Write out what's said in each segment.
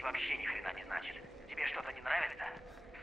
Они вообще ни хрена не значит. Тебе что-то не нравится?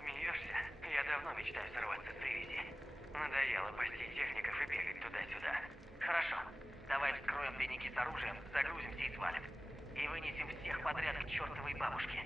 Смеешься? Я давно мечтаю сорваться с привязи. Надоело пасти техников и бегать туда-сюда. Хорошо. Давай вскроем тайники с оружием, загрузимся и свалим. И вынесем всех подряд к чертовой бабушке.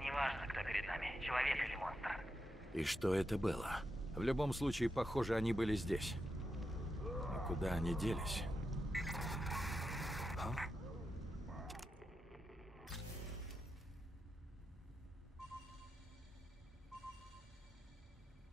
Неважно, кто перед нами, человек или монстр. И что это было? В любом случае, похоже, они были здесь. Но куда они делись?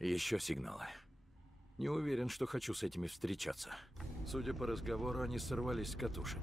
Еще сигналы. Не уверен, что хочу с этими встречаться. Судя по разговору, они сорвались с катушек.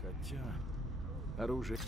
Хотя... Оружие...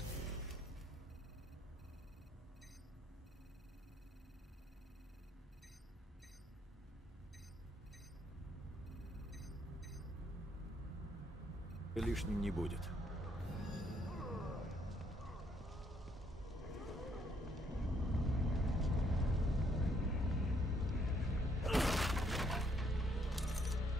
лишним не будет.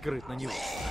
Скрыть на него.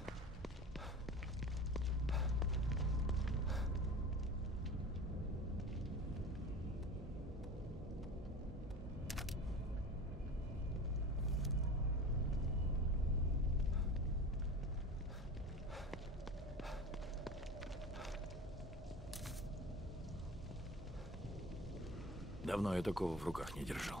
Давно я такого в руках не держал.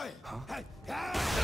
嘿嘿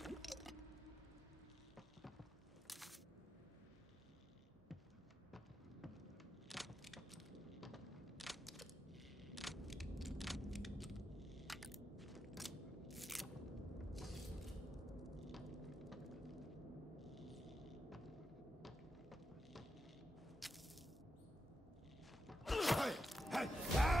Hey! Ah!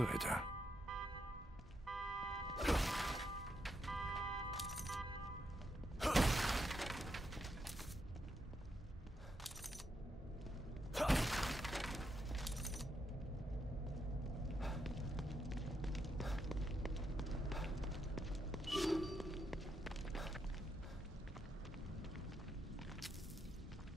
Что это?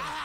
Ah!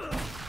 Ugh.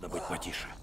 Нужно быть потише.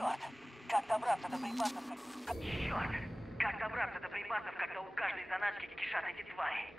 Черт! Как добраться до припасов? Черт! Как добраться до припасов, когда у каждой заначки кишат эти твари?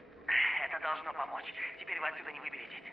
Это должно помочь. Теперь вы отсюда не выберетесь.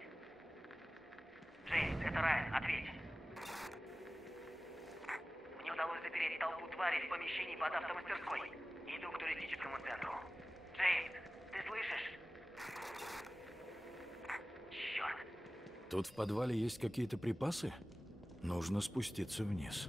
Джеймс, это Райан. Ответь. Мне удалось запереть толпу тварей в помещении под автомастерской. Иду к туристическому центру. Джеймс, ты слышишь? Черт! Тут в подвале есть какие-то припасы? Нужно спуститься вниз.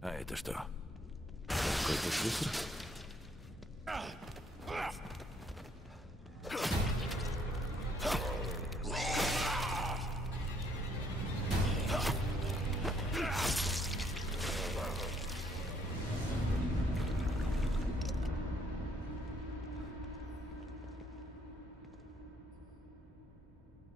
А это что? Какой-то шифр?